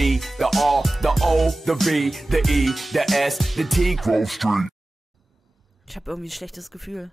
G, the R, the O, the V, the E, the S, the T. Grove Street. Ich habe irgendwie ein schlechtes Gefühl.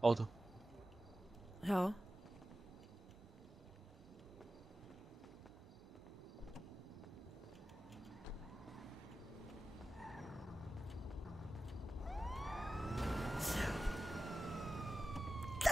Auto. Ja.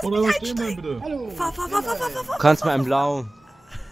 Oder was stehen wir bitte? Hallo. Fahr, fahr, fahr, fahr, fahr, fahr, fahr. Du kannst mal im Blau.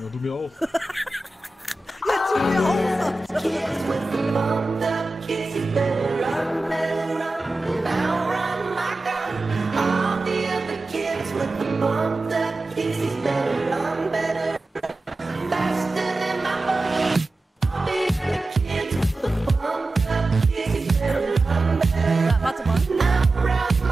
Ja, du mir auch.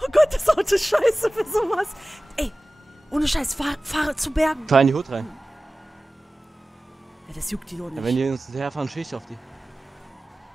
Oh Gott, das Auto ist scheiße für sowas. Ey, ohne Scheiß, fahr, fahre zu Bergen. Fahr in die Hut rein. Ja, das juckt die doch nicht. Ja, wenn die uns hinterherfahren, schieß ich auf die.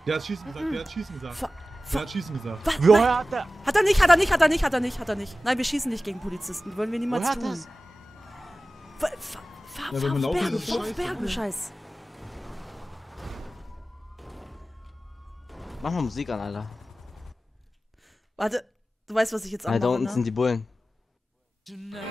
Der hat Schießen gesagt, der hat Schießen gesagt. Fa- Der hat Schießen gesagt. Was? Woher hat der? hat er nicht, hat er nicht, hat er nicht, hat er nicht, hat er nicht. Nein, wir schießen nicht gegen Polizisten. Wollen wir niemals Woher tun. Fahr, fahr, fahr, Ja, fahr auf es fahr auf ne? Scheiß. Mach mal Musik an, Alter. Warte, du weißt, was ich jetzt Nein, da anmache, unten ne? sind die Bullen. Tonight,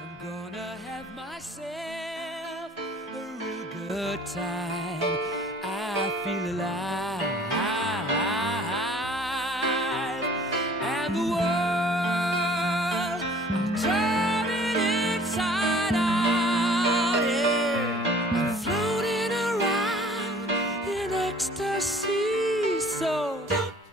I'm gonna have myself a real good time. I feel alive.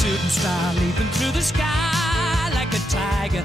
Shooting star leaping through the sky like a tiger,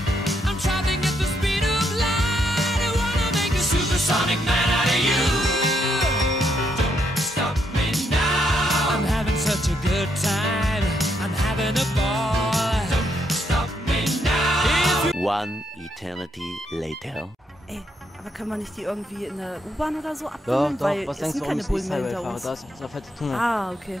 good time. I'm having a ball. Don't stop me now. One eternity later. Ey, aber können wir nicht die irgendwie in der U-Bahn oder so Doch, abwimmeln? doch, Weil was es denkst du, warum ich mehr Highway. Da ist dieser fette Tunnel. Ah, okay.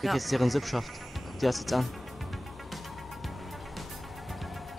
Wie ja. geht's deren Sippschaft? Die hast jetzt an.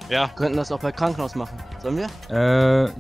Ja. Könnten das auch bei Krankenhaus machen. Sollen wir? Äh,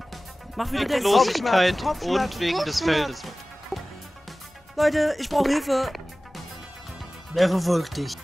Mach wieder der Losigkeit und wegen des. Feldes. Leute, ich brauche Hilfe. Wer verfolgt dich?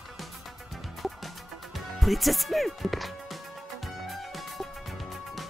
Polizisten!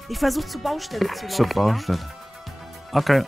Ich versuche zur Baustelle zu laufen. zur Baustelle. Okay. Ja?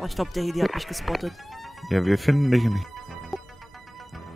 Oh, ich glaube, der Heli hat mich gespottet. Ja, wir finden dich nicht.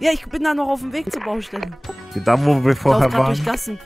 Ja, ich bin da noch auf dem Weg zur Baustelle. Da, wo wir vorher gerade durch waren. Gassen.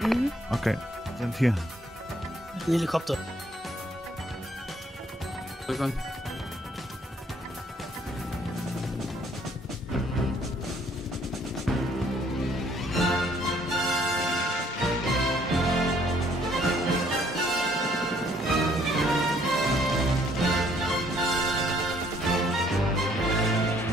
Mhm. Okay, sind hier. Helikopter.